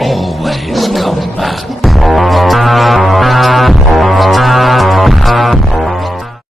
always.